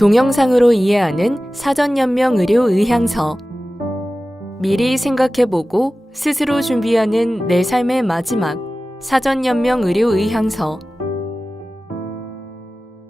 동영상으로 이해하는 사전연명 의료 의향서. 미리 생각해보고 스스로 준비하는 내 삶의 마지막 사전연명 의료 의향서.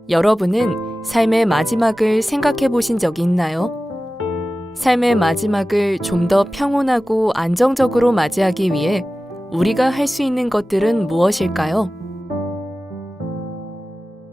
여러분은 삶의 마지막을 생각해 보신 적이 있나요? 삶의 마지막을 좀 더 평온하고 안정적으로 맞이하기 위해 우리가 할 수 있는 것들은 무엇일까요?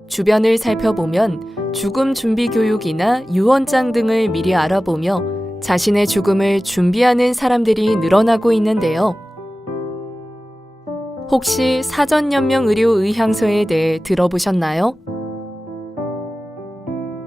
주변을 살펴보면 죽음 준비 교육이나 유언장 등을 미리 알아보며 자신의 죽음을 준비하는 사람들이 늘어나고 있는데요. 혹시 사전연명 의료 의향서에 대해 들어보셨나요?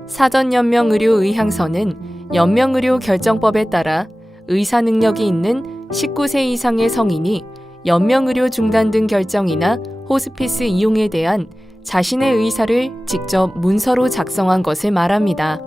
사전연명 의료 의향서는 연명의료 결정법에 따라 의사 능력이 있는 19세 이상의 성인이 연명의료 중단 등 결정이나 호스피스 이용에 대한 자신의 의사를 직접 문서로 작성한 것을 말합니다.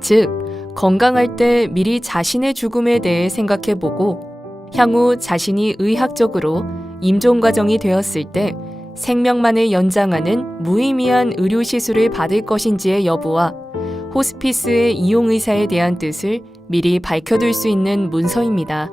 즉, 건강할 때 미리 자신의 죽음에 대해 생각해 보고 향후 자신이 의학적으로 임종 과정이 되었을 때 생명만을 연장하는 무의미한 의료 시술을 받을 것인지의 여부와 호스피스의 이용 의사에 대한 뜻을 미리 밝혀둘 수 있는 문서입니다.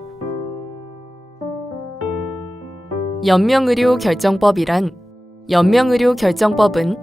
연명의료 결정법이란 연명의료 결정법은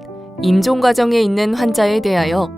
임종 과정에 있는 환자에 대하여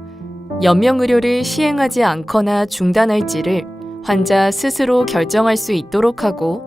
연명의료를 시행하지 않거나 중단할지를 환자 스스로 결정할 수 있도록 하고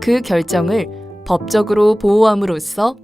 그 결정을 법적으로 보호함으로써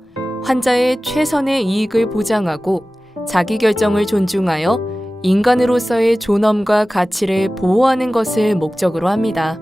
환자의 최선의 이익을 보장하고 자기 결정을 존중하여 인간으로서의 존엄과 가치를 보호하는 것을 목적으로 합니다.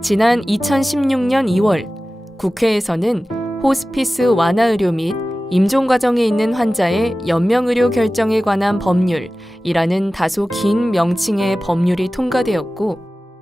지난 2016년 2월 국회에서는 호스피스 완화 의료 및 임종 과정에 있는 환자의 연명 의료 결정에 관한 법률이라는 다소 긴 명칭의 법률이 통과되었고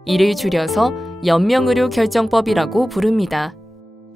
이를 줄여서 연명 의료 결정법이라고 부릅니다.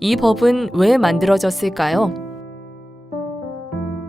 이 법은 왜 만들어졌을까요?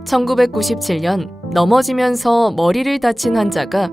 1997년 넘어지면서 머리를 다친 환자가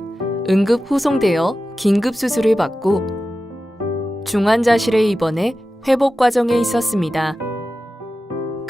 응급 후송되어 긴급 수술을 받고 중환자실에 입원해 회복 과정에 있었습니다.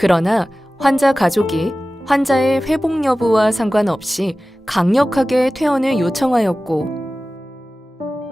그러나 환자 가족이 환자의 회복 여부와 상관없이 강력하게 퇴원을 요청하였고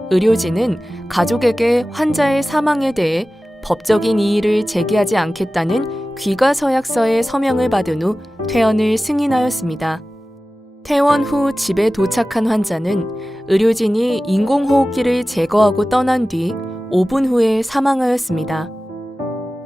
의료진은 가족에게 환자의 사망에 대해 법적인 이의를 제기하지 않겠다는 귀가 서약서의 서명을 받은 후 퇴원을 승인하였습니다. 퇴원 후 집에 도착한 환자는 의료진이 인공호흡기를 제거하고 떠난 뒤 5분 후에 사망하였습니다.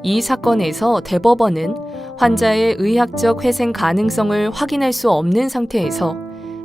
이 사건에서 대법원은 환자의 의학적 회생 가능성을 확인할 수 없는 상태에서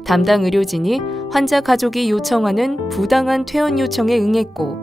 담당 의료진이 환자 가족이 요청하는 부당한 퇴원 요청에 응했고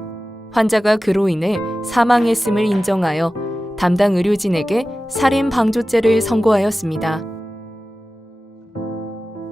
환자가 그로 인해 사망했음을 인정하여 담당 의료진에게 살인 방조죄를 선고하였습니다.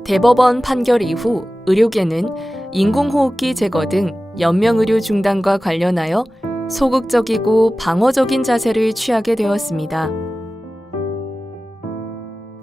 대법원 판결 이후 의료계는 인공호흡기 제거 등 연명의료 중단과 관련하여 소극적이고 방어적인 자세를 취하게 되었습니다.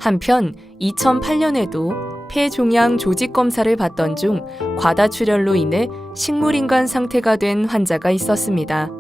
한편 2008년에도 폐종양 조직 검사를 받던 중 과다출혈로 인해 식물인간 상태가 된 환자가 있었습니다.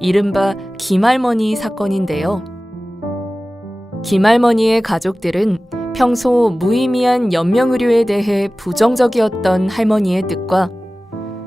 이른바 김할머니 사건인데요. 김할머니의 가족들은 평소 무의미한 연명의료에 대해 부정적이었던 할머니의 뜻과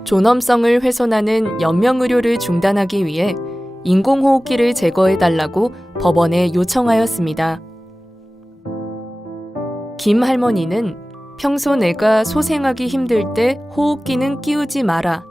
존엄성을 훼손하는 연명의료를 중단하기 위해 인공호흡기를 제거해달라고 법원에 요청하였습니다. 김 할머니는 평소 내가 소생하기 힘들 때 호흡기는 끼우지 마라.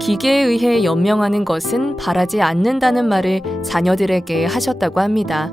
기계에 의해 연명하는 것은 바라지 않는다는 말을 자녀들에게 하셨다고 합니다.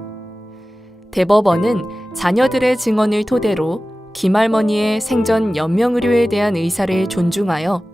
대법원은 자녀들의 증언을 토대로 김할머니의 생전 연명의료에 대한 의사를 존중하여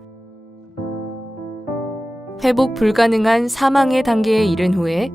회복 불가능한 사망의 단계에 이른 후에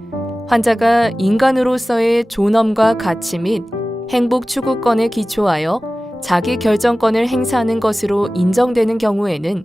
환자가 인간으로서의 존엄과 가치 및 행복 추구권에 기초하여 자기 결정권을 행사하는 것으로 인정되는 경우에는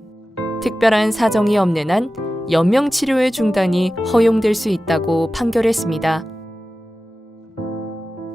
특별한 사정이 없는 한 연명 치료의 중단이 허용될 수 있다고 판결했습니다.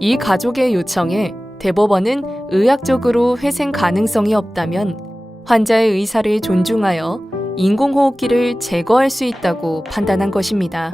이 가족의 요청에 대법원은 의학적으로 회생 가능성이 없다면 환자의 의사를 존중하여 인공호흡기를 제거할 수 있다고 판단한 것입니다.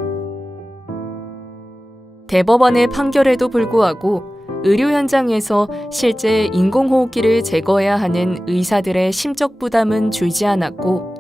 대법원의 판결에도 불구하고 의료 현장에서 실제 인공호흡기를 제거해야 하는 의사들의 심적 부담은 줄지 않았고,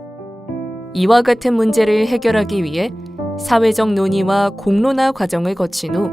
이와 같은 문제를 해결하기 위해 사회적 논의와 공론화 과정을 거친 후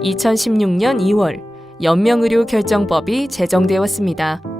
2016년 2월 연명의료 결정법이 제정되었습니다.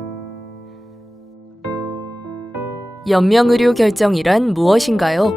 연명의료 결정이란 무엇인가요?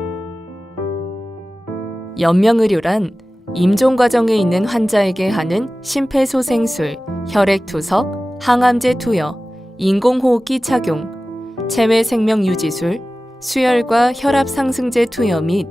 연명의료란 임종 과정에 있는 환자에게 하는 심폐소생술, 혈액투석, 항암제 투여, 인공호흡기 착용, 체외 생명 유지술, 수혈과 혈압 상승제 투여 및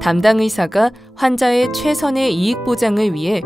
담당 의사가 환자의 최선의 이익 보장을 위해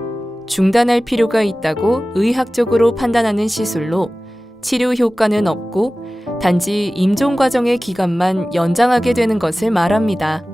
중단할 필요가 있다고 의학적으로 판단하는 시술로 치료 효과는 없고 단지 임종 과정의 기간만 연장하게 되는 것을 말합니다.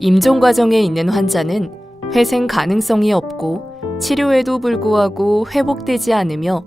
임종 과정에 있는 환자는 회생 가능성이 없고 치료에도 불구하고 회복되지 않으며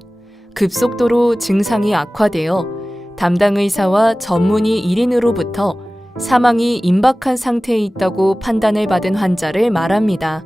급속도로 증상이 악화되어 담당 의사와 전문의 1인으로부터 사망이 임박한 상태에 있다고 판단을 받은 환자를 말합니다.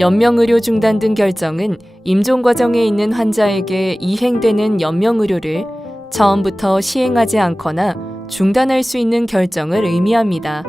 연명의료 중단 등 결정은 임종 과정에 있는 환자에게 이행되는 연명의료를 처음부터 시행하지 않거나 중단할 수 있는 결정을 의미합니다.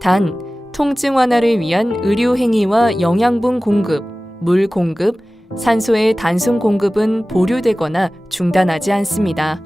단, 통증 완화를 위한 의료 행위와 영양분 공급, 물 공급, 산소의 단순 공급은 보류되거나 중단하지 않습니다.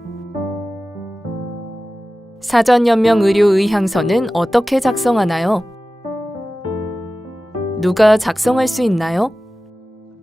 사전 연명 의료 의향서는 어떻게 작성하나요? 누가 작성할 수 있나요?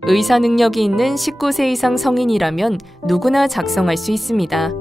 의사 능력이 있는 19세 이상 성인이라면 누구나 작성할 수 있습니다.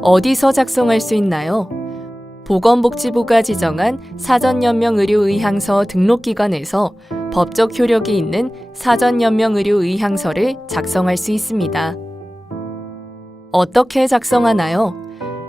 어디서 작성할 수 있나요? 보건복지부가 지정한 사전연명의료의향서 등록기관에서 법적 효력이 있는 사전연명의료의향서를 작성할 수 있습니다. 어떻게 작성하나요?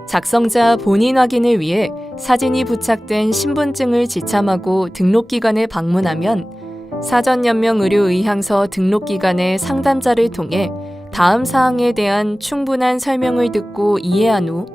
작성자 본인 확인을 위해 사진이 부착된 신분증을 지참하고 등록기관에 방문하면 사전연명의료의향서 등록기관의 상담자를 통해 다음 사항에 대한 충분한 설명을 듣고 이해한 후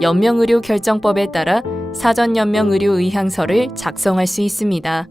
연명의료 결정법에 따라 사전연명의료의향서를 작성할 수 있습니다.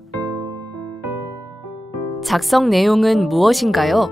작성 내용은 무엇인가요?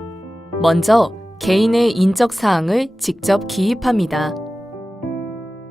먼저 개인의 인적 사항을 직접 기입합니다.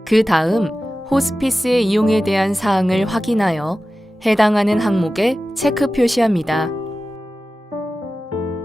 그 다음 호스피스의 이용에 대한 사항을 확인하여 해당하는 항목에 체크 표시합니다.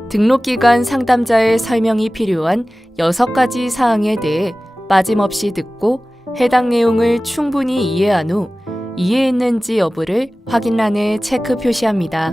등록기관 상담자의 설명이 필요한 6가지 사항에 대해 빠짐없이 듣고 해당 내용을 충분히 이해한 후 이해했는지 여부를 확인란에 체크 표시합니다.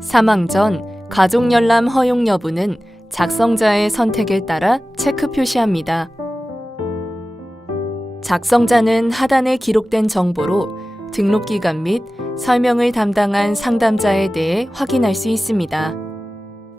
사망 전 가족 열람 허용 여부는 작성자의 선택에 따라 체크 표시합니다. 작성자는 하단에 기록된 정보로 등록기간 및 설명을 담당한 상담자에 대해 확인할 수 있습니다.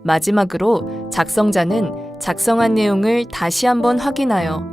마지막으로 작성자는 작성한 내용을 다시 한번 확인하여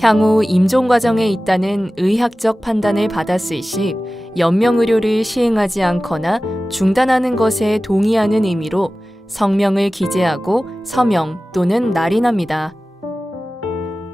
향후 임종 과정에 있다는 의학적 판단을 받았을 시 연명 의료를 시행하지 않거나 중단하는 것에 동의하는 의미로 성명을 기재하고 서명 또는 날인합니다.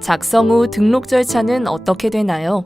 작성 후 등록 절차는 어떻게 되나요?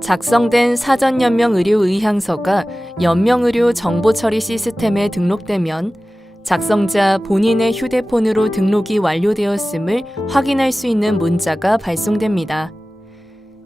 작성된 사전 연명 의료 의향서가 연명 의료 정보 처리 시스템에 등록되면 작성자 본인의 휴대폰으로 등록이 완료되었음을 확인할 수 있는 문자가 발송됩니다.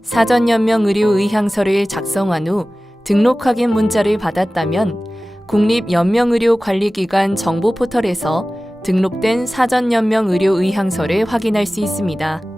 사전 연명 의료 의향서를 작성한 후 등록 확인 문자를 받았다면 국립연명의료관리기관 정보 포털에서 등록된 사전연명의료 의향서를 확인할 수 있습니다.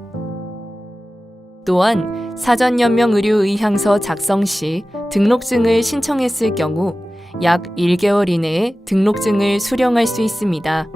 또한 사전연명의료의향서 작성 시 등록증을 신청했을 경우 약 1개월 이내에 등록증을 수령할 수 있습니다.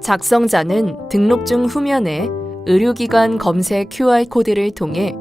작성자는 등록증 후면에 의료기관 검색 QR코드를 통해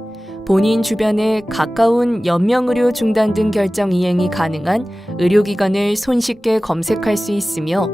본인 주변에 가까운 연명의료 중단 등 결정 이행이 가능한 의료기관을 손쉽게 검색할 수 있으며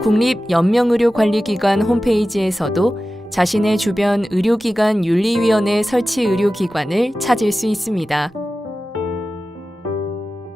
국립연명의료관리기관 홈페이지에서도 자신의 주변 의료기관 윤리위원회 설치 의료기관을 찾을 수 있습니다.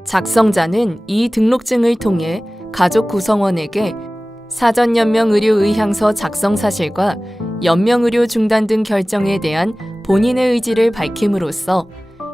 작성자는 이 등록증을 통해 가족 구성원에게 사전연명의료의향서 작성 사실과 연명의료 중단 등 결정에 대한 본인의 의지를 밝힘으로써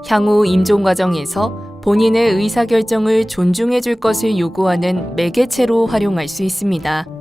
향후 임종 과정에서 본인의 의사결정을 존중해 줄 것을 요구하는 매개체로 활용할 수 있습니다.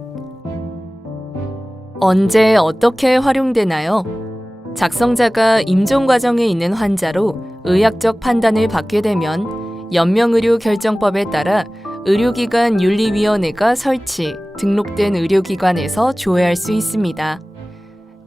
언제 어떻게 활용되나요? 작성자가 임종 과정에 있는 환자로 의학적 판단을 받게 되면 연명의료 결정법에 따라 의료기관 윤리위원회가 설치, 등록된 의료기관에서 조회할 수 있습니다.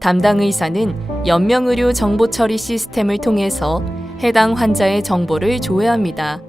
담당 의사는 연명의료 정보 처리 시스템을 통해서 해당 환자의 정보를 조회합니다.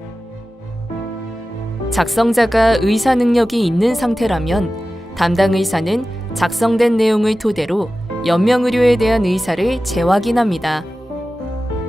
작성자가 의사 능력이 있는 상태라면 담당 의사는 작성된 내용을 토대로 연명의료에 대한 의사를 재확인합니다.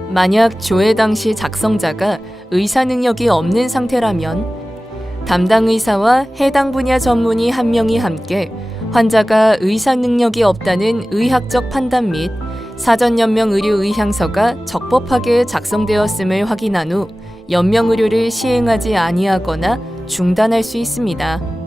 만약 조회 당시 작성자가 의사 능력이 없는 상태라면 담당 의사와 해당 분야 전문의 한 명이 함께 환자가 의사 능력이 없다는 의학적 판단 및 사전 연명 의료 의향서가 적법하게 작성되었음을 확인한 후 연명 의료를 시행하지 아니하거나 중단할 수 있습니다.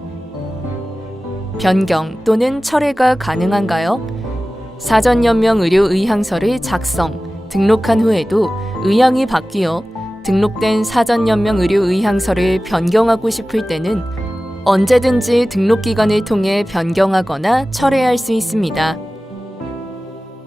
변경 또는 철회가 가능한가요? 사전 연명 의료 의향서를 작성, 등록한 후에도 의향이 바뀌어 등록된 사전 연명 의료 의향서를 변경하고 싶을 때는 언제든지 등록기관을 통해 변경하거나 철회할 수 있습니다.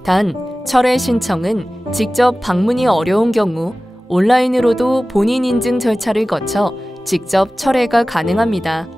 단, 철회 신청은 직접 방문이 어려운 경우 온라인으로도 본인 인증 절차를 거쳐 직접 철회가 가능합니다.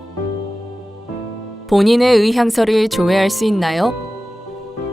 본인의 의향서를 조회할 수 있나요?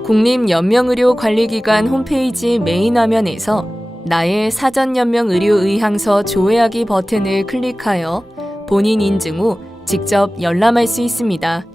국립연명의료관리기관 홈페이지 메인 화면에서 나의 사전연명의료의향서 조회하기 버튼을 클릭하여 본인 인증 후 직접 열람할 수 있습니다.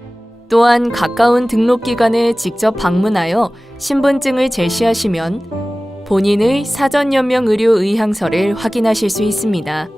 또한 가까운 등록기관에 직접 방문하여 신분증을 제시하시면 본인의 사전연명의료의향서를 확인하실 수 있습니다.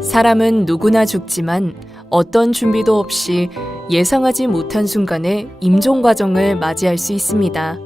사람은 누구나 죽지만 어떤 준비도 없이 예상하지 못한 순간에 임종 과정을 맞이할 수 있습니다.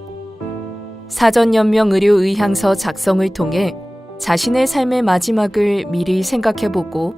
사전연명 의료 의향서 작성을 통해 자신의 삶의 마지막을 미리 생각해보고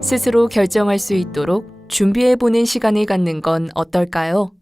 스스로 결정할 수 있도록 준비해보는 시간을 갖는 건 어떨까요?